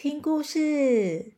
听故事！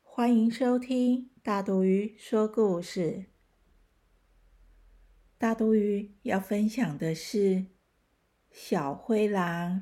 欢迎收听大毒鱼说故事。大毒鱼要分享的是《小灰狼》，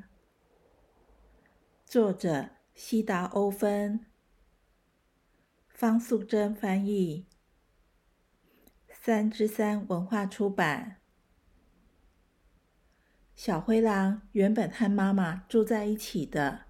作者西达欧芬，方素珍翻译，三之三文化出版。小灰狼原本和妈妈住在一起的。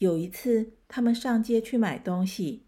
有一次，他们上街去买东西，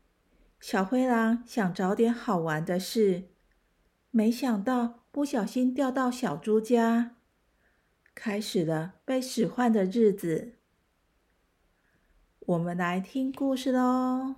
小灰狼想找点好玩的事，没想到不小心掉到小猪家，开始了被使唤的日子。我们来听故事喽。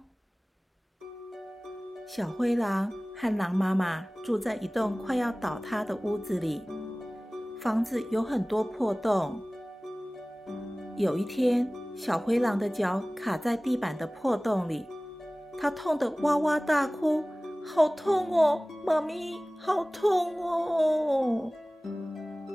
小灰狼和狼妈妈住在一栋快要倒塌的屋子里，房子有很多破洞。有一天，小灰狼的脚卡在地板的破洞里，它痛得哇哇大哭，好痛哦，妈咪，好痛哦！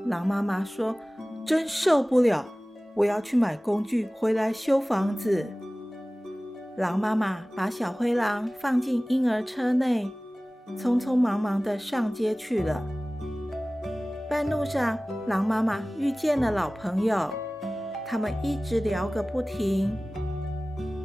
狼妈妈说：“真受不了，我要去买工具回来修房子。”狼妈妈把小灰狼放进婴儿车内，匆匆忙忙的上街去了。半路上，狼妈妈遇见了老朋友。他们一直聊个不停，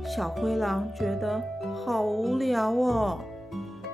小灰狼觉得好无聊哦，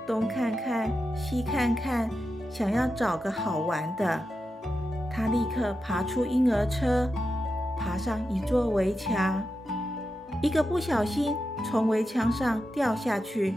东看看西看看，想要找个好玩的。他立刻爬出婴儿车，爬上一座围墙，一个不小心从围墙上掉下去，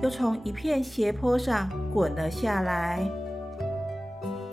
又从一片斜坡上滚了下来，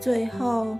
最后。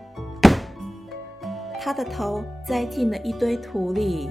他的头栽进了一堆土里。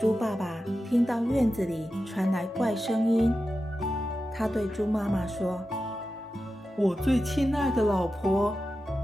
猪爸爸听到院子里传来怪声音，他对猪妈妈说：“我最亲爱的老婆，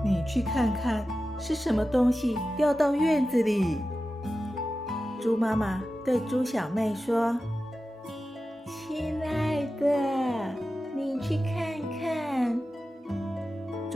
你去看看是什么东西掉到院子里。”猪妈妈对猪小妹说：“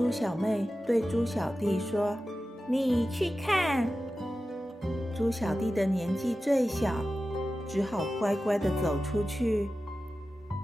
猪小妹对猪小弟说：“你去看。”猪小弟的年纪最小，只好乖乖的走出去。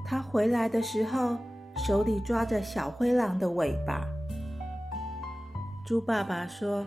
他回来的时候，手里抓着小灰狼的尾巴。猪爸爸说：“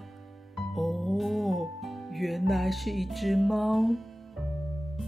哦，原来是一只猫。”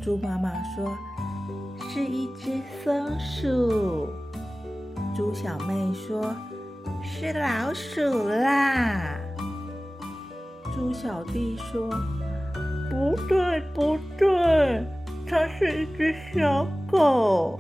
猪妈妈说：“是一只松鼠。”猪小妹说。是老鼠啦！猪小弟说：“不对，不对，它是一只小狗。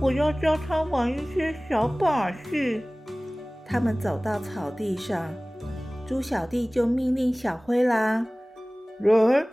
我要教它玩一些小把戏。”他们走到草地上，猪小弟就命令小灰狼：“来，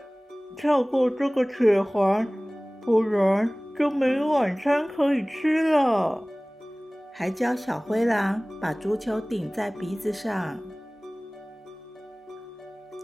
跳过这个铁环，不然就没晚餐可以吃了。”还教小灰狼把足球顶在鼻子上。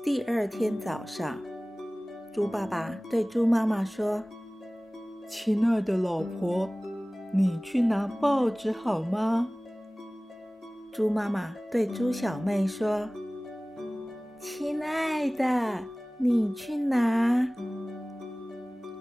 第二天早上，猪爸爸对猪妈妈说：“亲爱的老婆，你去拿报纸好吗？”猪妈妈对猪小妹说：“亲爱的，你去拿。”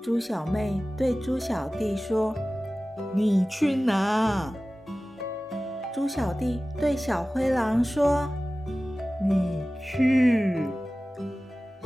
猪小妹对猪小弟说：“你去拿。”猪小弟对小灰狼说：“你去。”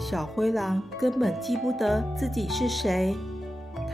小灰狼根本记不得自己是谁，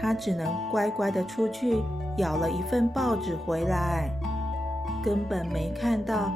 他只能乖乖的出去咬了一份报纸回来，根本没看到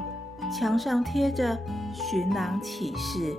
墙上贴着寻狼启事。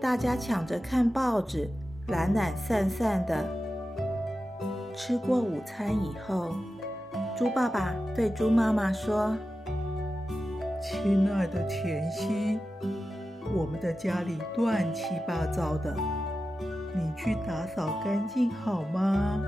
大家抢着看报纸，懒懒散散的。吃过午餐以后。猪爸爸对猪妈妈说：“亲爱的甜心，我们的家里乱七八糟的，你去打扫干净好吗？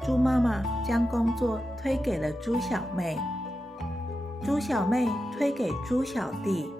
猪妈妈将工作推给了猪小妹，猪小妹推给猪小弟，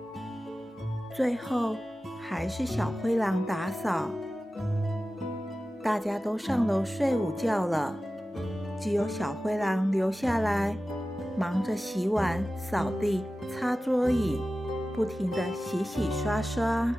最后还是小灰狼打扫。大家都上楼睡午觉了，只有小灰狼留下来，忙着洗碗、扫地、擦桌椅，不停的洗洗刷刷。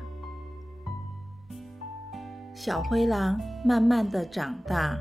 小灰狼慢慢的长大。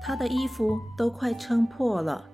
他的衣服都快撑破了，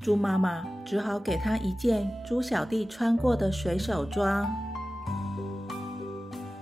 猪妈妈只好给他一件猪小弟穿过的水手装。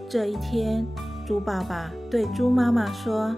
这一天，猪爸爸对猪妈妈说：“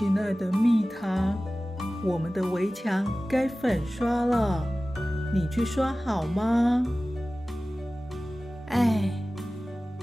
亲爱的蜜糖，我们的围墙该粉刷了，你去刷好吗？”哎，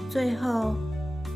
最后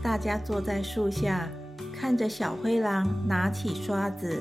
大家坐在树下。看着小灰狼拿起刷子，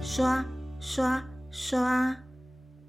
刷刷刷，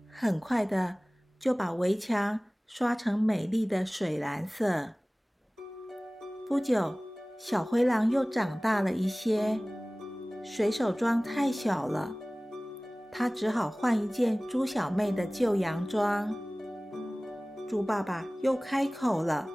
很快的就把围墙刷成美丽的水蓝色。不久，小灰狼又长大了一些，水手装太小了，他只好换一件猪小妹的旧洋装。猪爸爸又开口了：“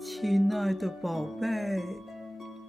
亲爱的宝贝。”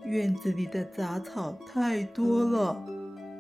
院子里的杂草太多了，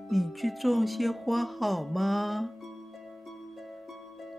你去种些花好吗？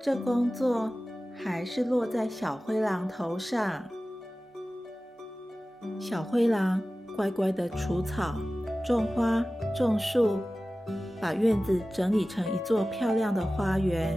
这工作还是落在小灰狼头上。小灰狼乖乖的除草、种花、种树，把院子整理成一座漂亮的花园。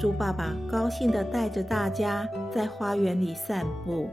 猪爸爸高兴的带着大家在花园里散步。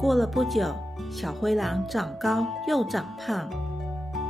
过了不久。小灰狼长高又长胖，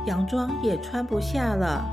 洋装也穿不下了。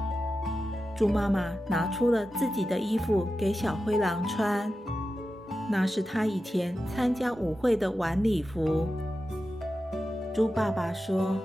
猪妈妈拿出了自己的衣服给小灰狼穿，那是他以前参加舞会的晚礼服。猪爸爸说：“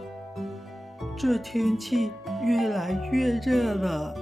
这天气越来越热了，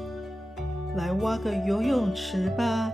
来挖个游泳池吧。”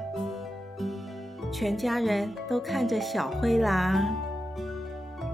全家人都看着小灰狼。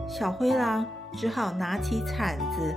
小灰狼只好拿起铲子，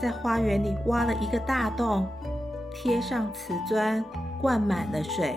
在花园里挖了一个大洞，贴上瓷砖，灌满了水。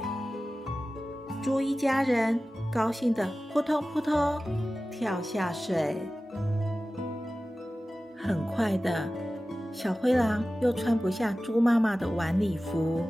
猪一家人高兴的扑通扑通跳下水。很快的，小灰狼又穿不下猪妈妈的晚礼服，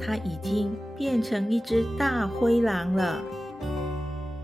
它已经变成一只大灰狼了。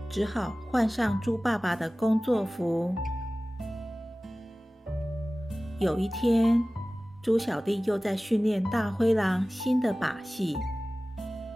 只好换上猪爸爸的工作服。有一天，猪小弟又在训练大灰狼新的把戏，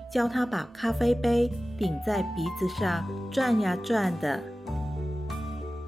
教他把咖啡杯顶在鼻子上转呀转的。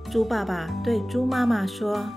猪爸爸对猪妈妈说：“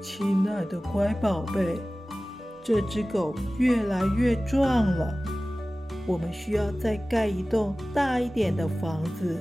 亲爱的乖宝贝，这只狗越来越壮了。”我们需要再盖一栋大一点的房子。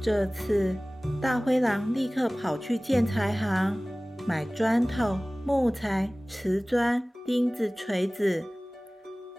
这次，大灰狼立刻跑去建材行买砖头、木材、瓷砖、钉子、锤子。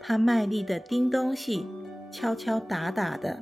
他卖力的钉东西，敲敲打打的，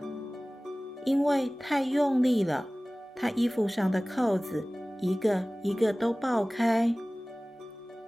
因为太用力了，他衣服上的扣子一个一个都爆开。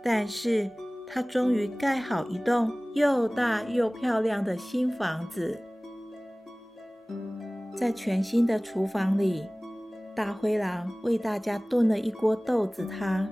但是，他终于盖好一栋又大又漂亮的新房子，在全新的厨房里，大灰狼为大家炖了一锅豆子汤。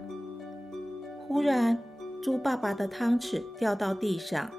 忽然，猪爸爸的汤匙掉到地上。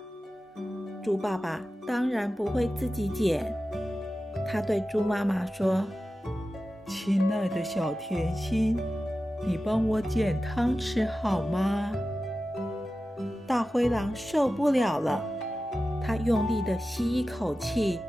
猪爸爸当然不会自己捡，他对猪妈妈说：“亲爱的小甜心，你帮我捡汤匙好吗？”大灰狼受不了了，他用力的吸一口气，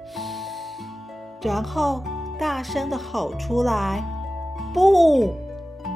然后大声的吼出来：“不，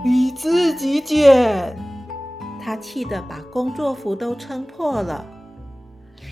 你自己捡！”他气得把工作服都撑破了。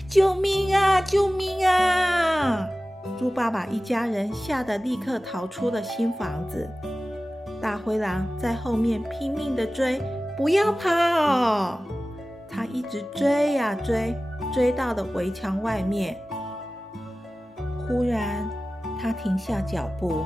救命啊！救命啊！猪爸爸一家人吓得立刻逃出了新房子。大灰狼在后面拼命的追，不要跑！他一直追呀追，追到了围墙外面。忽然，他停下脚步，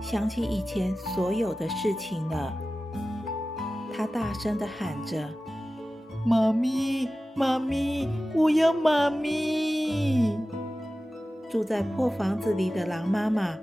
想起以前所有的事情了。他大声地喊着：“妈咪，妈咪，我要妈咪！”住在破房子里的狼妈妈，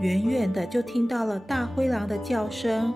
远远的就听到了大灰狼的叫声。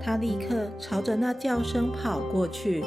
她立刻朝着那叫声跑过去。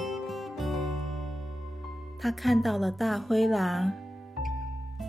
她看到了大灰狼。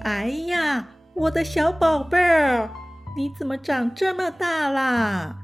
哎呀，我的小宝贝儿，你怎么长这么大啦？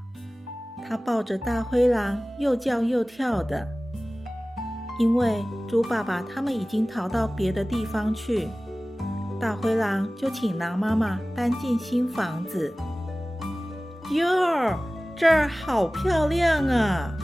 她抱着大灰狼，又叫又跳的。因为猪爸爸他们已经逃到别的地方去。大灰狼就请狼妈妈搬进新房子。哟，这儿好漂亮啊！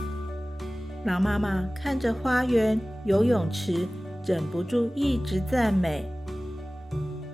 狼妈妈看着花园、游泳池，忍不住一直赞美。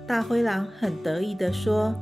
大灰狼很得意地说：“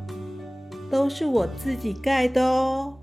都是我自己盖的哦。”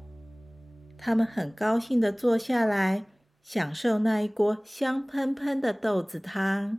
他们很高兴地坐下来，享受那一锅香喷喷的豆子汤。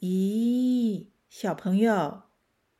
咦，小朋友，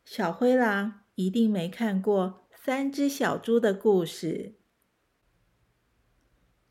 小灰狼一定没看过三只小猪的故事。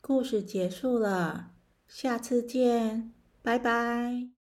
故事结束了，下次见，拜拜。